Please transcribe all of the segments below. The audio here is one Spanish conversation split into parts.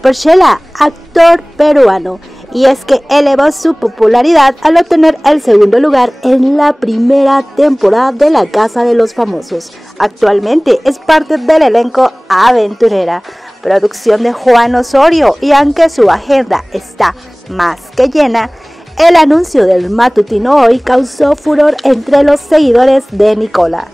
Porchela, actor peruano, y es que elevó su popularidad al obtener el segundo lugar en la primera temporada de La Casa de los Famosos. Actualmente es parte del elenco Aventurera, producción de Juan Osorio, y aunque su agenda está más que llena, el anuncio del matutino hoy causó furor entre los seguidores de Nicola,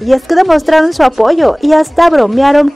y es que demostraron su apoyo y hasta bromearon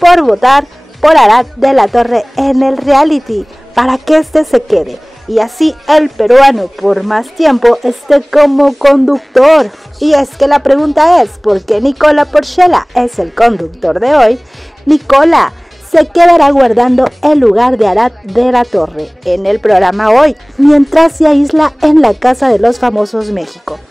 por votar por Arad de la Torre en el reality para que éste se quede y así el peruano por más tiempo esté como conductor. Y es que la pregunta es, ¿por qué Nicola Porchela es el conductor de hoy? Nicola se quedará guardando el lugar de Arad de la Torre en el programa hoy, mientras se aísla en la Casa de los Famosos México,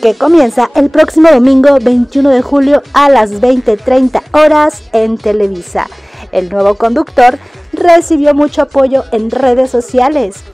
que comienza el próximo domingo 21 de julio a las 20.30 horas en Televisa. El nuevo conductor recibió mucho apoyo en redes sociales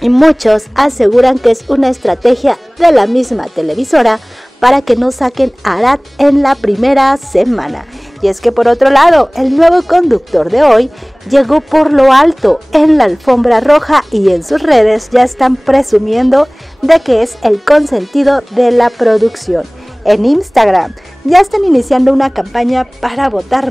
y muchos aseguran que es una estrategia de la misma televisora para que no saquen a Arad en la primera semana. Y es que por otro lado, el nuevo conductor de hoy llegó por lo alto en la alfombra roja y en sus redes ya están presumiendo de que es el consentido de la producción. En Instagram ya están iniciando una campaña para votar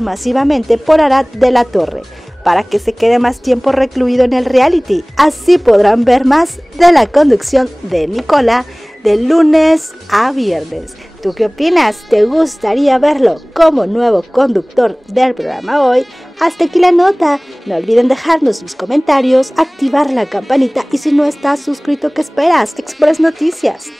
masivamente por Arad de la Torre para que se quede más tiempo recluido en el reality. Así podrán ver más de la conducción de Nicola de lunes a viernes. ¿Tú qué opinas? ¿Te gustaría verlo como nuevo conductor del programa hoy? Hasta aquí la nota. No olviden dejarnos sus comentarios, activar la campanita y si no estás suscrito, ¿qué esperas? Express Noticias,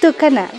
tu canal.